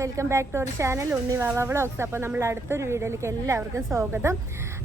Welcome back to our channel Unni Vava vlogs അപ്പോൾ നമ്മൾ അടുത്തൊരു വീഡിയോയിലേക്ക് എല്ലാവർക്കും സ്വാഗതം.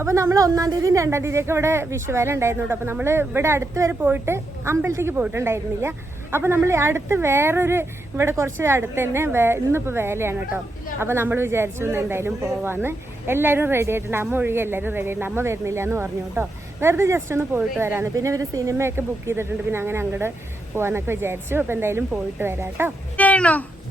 അപ്പോൾ നമ്മൾ ഒന്നാം തീയതിയും രണ്ടാം തീയതിയൊക്കെ ഇവിടെ വിഷുവേല ഉണ്ടായിരുന്നു കേട്ടോ. അപ്പോൾ നമ്മൾ ഇവിടെ അടുത്ത് വരെ പോയിട്ട് അമ്പലത്തേക്ക് പോയിട്ടുണ്ടായിരുന്നില്ല. അപ്പോൾ നമ്മൾ അടുത്ത് വേറൊരു ഇവിടെ കുറച്ച് അടുത്ത് തന്നെ ഇന്നിപ്പോൾ വേലയാണ് കേട്ടോ. അപ്പോൾ നമ്മൾ വിചാരിച്ചു എന്തായാലും പോവാന്ന്. എല്ലാവരും റെഡി ആയിട്ടുണ്ട്. അമ്മ ഒഴികെ എല്ലാവരും റെഡി ആയിട്ടുണ്ട്. അമ്മ വരുന്നില്ല എന്ന് പറഞ്ഞു കേട്ടോ. വെറുതെ ജസ്റ്റ് ഒന്ന് പോയിട്ട് വരാമെന്ന് പിന്നെ ഒരു സിനിമയൊക്കെ ബുക്ക് ചെയ്തിട്ടുണ്ട്. പിന്നെ അങ്ങനെ അങ്ങോട്ട് പോവാന്നൊക്കെ വിചാരിച്ചു. അപ്പോൾ എന്തായാലും പോയിട്ട് വരാം കേട്ടോ.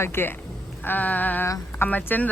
ഓക്കെ അമ്മച്ചൻ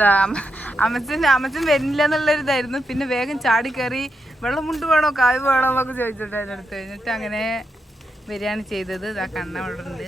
അമ്മച്ചൻ അമ്മച്ചൻ വരുന്നില്ല എന്നുള്ളൊരിതായിരുന്നു പിന്നെ വേഗം ചാടി കയറി വെള്ളം മുണ്ട് വേണോ കായ് വേണോ എന്നൊക്കെ ചോദിച്ചിട്ടുണ്ടായിരുന്നു അടുത്ത്. കഴിഞ്ഞിട്ട് അങ്ങനെ വരികയാണ് ചെയ്തത്. ഇതാ കണ്ണ അവിടെ ഉണ്ട്.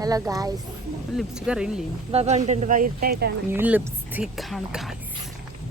ഹലോ ഗായ്സ് ലിപ്സ്റ്റിക് അറിയില്ലേ? ലിപ്സ്റ്റിക് ആണ് ഗായ്സ്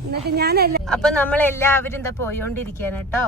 എന്നിട്ട് ഞാനല്ല അപ്പൊ നമ്മളെല്ലാവരും എന്താ പോയോണ്ടിരിക്കാണ് കേട്ടോ.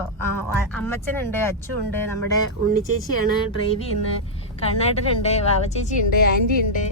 അമ്മച്ചനുണ്ട് അച്ചുണ്ട് നമ്മുടെ ഉണ്ണിച്ചേച്ചിയാണ് ഡ്രൈവ് ചെയ്യുന്നത്. കണ്ണാട്ടനുണ്ട് വാവച്ചേച്ചി ഉണ്ട് ആന്റി ഉണ്ട്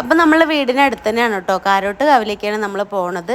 അപ്പൊ നമ്മൾ വീടിനടുത്ത് തന്നെയാണ് കേട്ടോ. കാരോട്ട് കാവിലേക്കാണ് നമ്മൾ പോണത്.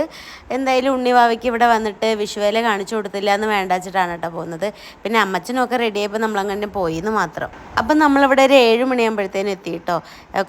എന്തായാലും ഉണ്ണിവാവയ്ക്ക് ഇവിടെ വന്നിട്ട് വിഷുവേല കാണിച്ചു കൊടുത്തില്ല എന്ന് വേണ്ടാച്ചിട്ടാണ് കേട്ടോ പോകുന്നത്. പിന്നെ അമ്മച്ചനൊക്കെ റെഡിയായപ്പോൾ അങ്ങനെ പോയി എന്ന് മാത്രം. അപ്പം നമ്മളിവിടെ ഒരു ഏഴ് മണിയാകുമ്പോഴത്തേനും എത്തി കേട്ടോ.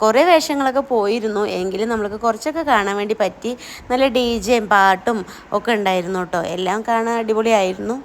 കുറേ വേഷങ്ങളൊക്കെ പോയിരുന്നു. എങ്കിലും നമ്മൾക്ക് കുറച്ചൊക്കെ കാണാൻ വേണ്ടി പറ്റി. നല്ല ഡി ജെയും പാട്ടും ഒക്കെ ഉണ്ടായിരുന്നു കേട്ടോ. എല്ലാം കാണാൻ അടിപൊളിയായിരുന്നു.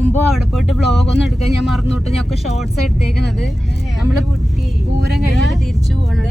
പോകുമ്പോ അവിടെ പോയിട്ട് വ്ളോഗ് ഒന്നും എടുക്കാൻ ഞാൻ മറന്നുവിട്ട്. ഞാൻ ഷോർട്സ് എടുത്തേക്കുന്നത് നമ്മൾ പൂരം കഴിഞ്ഞിട്ട് തിരിച്ചു പോകണം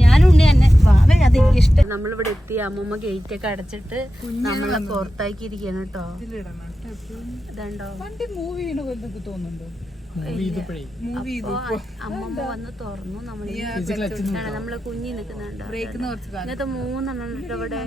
ഞാൻ ഉണ്ണി തന്നെ. വാവേ അത് എനിക്ക് ഇഷ്ടം. നമ്മളിവിടെ എത്തി അമ്മമ്മ ഗേറ്റ് ഒക്കെ അടച്ചിട്ട് നമ്മളെ പുറത്താക്കി ഇരിക്കണം കേട്ടോ ഇതുണ്ടോ? വണ്ടി മൂവ് ചെയ്യണ പോലെ തോന്നുന്നുണ്ടോ? അമ്മമ്മ വന്ന് തുറന്നു നമ്മൾ നമ്മളെ കുഞ്ഞി നിൽക്കുന്നുണ്ടോ? മൂന്നെണ്ണം ഉണ്ട് ഇവിടെ.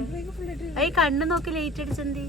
ഈ കണ്ണു നോക്കി ലൈറ്റ് അടിച്ചെന്തി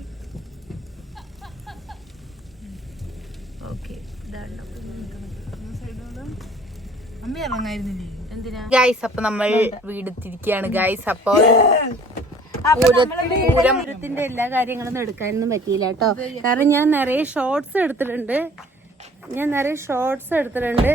ഓക്കെ അപ്പൊ നമ്മൾ വീടെത്തിരിക്കുകയാണ് ഗൈസ് അപ്പോൾ പൂരത്തിന്റെ എല്ലാ കാര്യങ്ങളൊന്നും എടുക്കാനൊന്നും പറ്റിയില്ല കേട്ടോ. കാരണം ഞാൻ നിറയെ ഷോർട്സ് എടുത്തിട്ടുണ്ട്. ഞാൻ നിറയെ ഷോർട്സ് എടുത്തിട്ടുണ്ട്.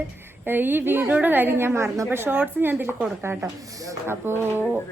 ഈ വീഡിയോയുടെ കാര്യം ഞാൻ മറന്നു. അപ്പൊ ഷോർട്സ് ഞാൻ ഇതിൽ കൊടുക്കാം കേട്ടോ. അപ്പോ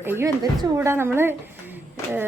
അയ്യോ എന്തൊരു ചൂടാ. നമ്മൾ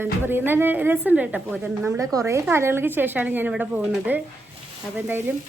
എന്താ പറയുക നല്ല രസമുണ്ട് കേട്ടോ പൂരം നമ്മൾ കുറേ കാലങ്ങൾക്ക് ശേഷമാണ് ഞാൻ ഇവിടെ പോകുന്നത്. അപ്പൊ എന്തായാലും